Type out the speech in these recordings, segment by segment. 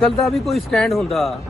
ਕੱਲ ਦਾ ਵੀ ਕੋਈ ਸਟੈਂਡ ਹੁੰਦਾ।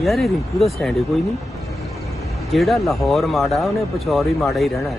ਯਾਰ ਇਹ ਰਿੰਕੂ ਦਾ ਸਟੈਂਡ ਹੀ ਕੋਈ ਨਹੀਂ। ਜਿਹੜਾ ਲਾਹੌਰ ਮਾੜਾ, ਉਹਨੇ ਪਛੌਰ ਮਾੜਾ ਹੀ ਰਹਿਣਾ। ਹੈ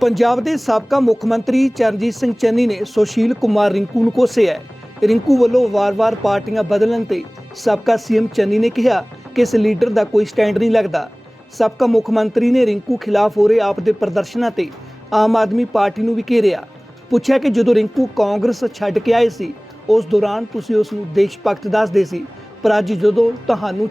ਪੰਜਾਬ ਦੇ ਸਾਬਕਾ ਮੁੱਖ ਮੰਤਰੀ ਚਰਨਜੀਤ ਸਿੰਘ ਚੰਨੀ ਨੇ ਸੁਸ਼ੀਲ ਕੁਮਾਰ ਰਿੰਕੂ ਨੂੰ ਕੋਸਿਆ ਹੈ। ਰਿੰਕੂ ਵੱਲੋਂ ਵਾਰ-ਵਾਰ ਪਾਰਟੀਆਂ ਬਦਲਣ ਤੇ ਸਾਬਕਾ ਸੀਐਮ ਚੰਨੀ ਨੇ ਕਿਹਾ ਕਿ ਇਸ ਲੀਡਰ ਦਾ ਕੋਈ ਸਟੈਂਡ ਨਹੀਂ ਲੱਗਦਾ। ਸਾਬਕਾ ਮੁੱਖ ਮੰਤਰੀ ਨੇ ਰਿੰਕੂ ਖਿਲਾਫ ਹੋ ਰਹੇ ਆਪ ਦੇ ਪ੍ਰਦਰਸ਼ਨਾਂ ਤੇ ਆਮ ਆਦਮੀ ਪਾਰਟੀ ਨੂੰ ਵੀ ਘੇਰਿਆ। ਪੁੱਛਿਆ ਕਿ ਜਦੋਂ ਰਿੰਕੂ ਕਾਂਗਰਸ ਛੱਡ ਕੇ ਆਏ ਸੀ ਉਸ ਦੌਰਾਨ ਤੁਸੀਂ ਉਸ ਨੂੰ ਦੇਸ਼ ਭਗਤ ਦੱਸਦੇ ਸੀ, ਪਰ ਅੱਜ ਜਦੋਂ ਤੁਹਾਨੂੰ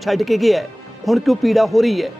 ਛੱਡ ਕੇ ਗਿਆ ਹੁਣ ਕਿਉਂ ਪੀੜਾ ਹੋ ਰਹੀ ਹੈ?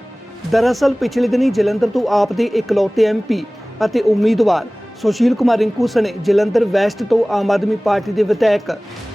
ਦਰਅਸਲ ਪਿਛਲੇ ਦਿਨੀ ਜਲੰਧਰ ਤੋਂ ਆਪ ਦੇ ਇਕਲੌਤੇ ਐਮਪੀ ਅਤੇ ਉਮੀਦਵਾਰ ਸੁਸ਼ੀਲ ਕੁਮਾਰ ਰਿੰਕੂ ਸਣੇ ਜਲੰਧਰ ਵੈਸਟ ਤੋਂ ਆਮ ਆਦਮੀ ਪਾਰਟੀ ਦੇ ਵਿਧਾਇਕ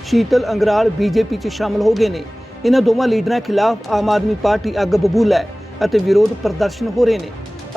ਸ਼ੀਤਲ ਅੰਗਰਾਲ ਬੀਜੇਪੀ 'ਚ ਸ਼ਾਮਲ ਹੋ ਗਏ ਨੇ। ਇਹਨਾਂ ਦੋਵਾਂ ਲੀਡਰਾਂ ਖਿਲਾਫ ਆਮ ਆਦਮੀ ਪਾਰਟੀ ਅੱਗ ਬਬੂਲਾ ਹੈ ਅਤੇ ਵਿਰੋਧ ਪ੍ਰਦਰਸ਼ਨ ਹੋ ਰਹੇ ਨੇ।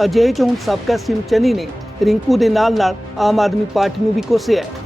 ਅਜਿਹੇ 'ਚ ਹੁਣ ਸਾਬਕਾ ਸੀਐਮ ਚੰਨੀ ਨੇ ਰਿੰਕੂ ਦੇ ਨਾਲ ਨਾਲ ਆਮ ਆਦਮੀ ਪਾਰਟੀ ਨੂੰ ਵੀ ਕੋਸਿਆ ਹੈ।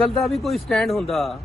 ਕੱਲ ਦਾ ਵੀ ਕੋਈ ਸਟੈਂਡ ਹੁੰਦਾ।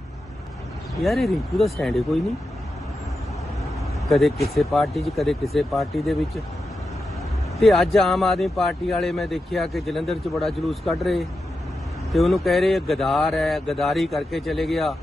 ਯਾਰ ਇਹ ਰਿੰਕੂ ਦਾ ਸਟੈਂਡ ਹੀ ਕੋਈ ਨਹੀਂ। ਕਦੇ ਕਿਸੇ ਪਾਰਟੀ 'ਚ, ਕਦੇ ਕਿਸੇ ਪਾਰਟੀ ਦੇ ਵਿੱਚ। ਤੇ ਅੱਜ ਆਮ ਆਦਮੀ ਪਾਰਟੀ ਵਾਲੇ ਮੈਂ ਦੇਖਿਆ ਕਿ ਜਲੰਧਰ 'ਚ ਬੜਾ ਜਲੂਸ ਕੱਢ ਰਹੇ। ਤੇ ਉਹਨੂੰ ਕਹਿ ਰਹੇ ਗਦਾਰ ਹੈ, ਗਦਾਰੀ ਕਰਕੇ ਚਲੇ ਗਿਆ।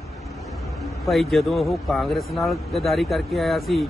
ਭਾਈ ਜਦੋਂ ਉਹ ਕਾਂਗਰਸ ਨਾਲ ਗਦਾਰੀ ਕਰਕੇ ਆਇਆ ਸੀ,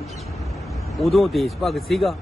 ਉਦੋਂ ਦੇਸ਼ ਭਗਤ ਸੀਗਾ।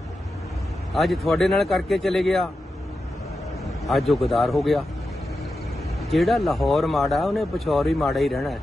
ਅੱਜ ਤੁਹਾਡੇ ਨਾਲ ਕਰਕੇ ਚਲੇ ਗਿਆ। ਅੱਜ ਉਹ ਗਦਾਰ ਹੋ ਗਿਆ। ਜਿਹੜਾ ਲਾਹੌਰ ਮਾੜਾ ਉਹਨੇ ਪਛੌਰ ਹੀ ਮਾੜਾ ਹੀ ਰਹਿਣਾ ਹੈ।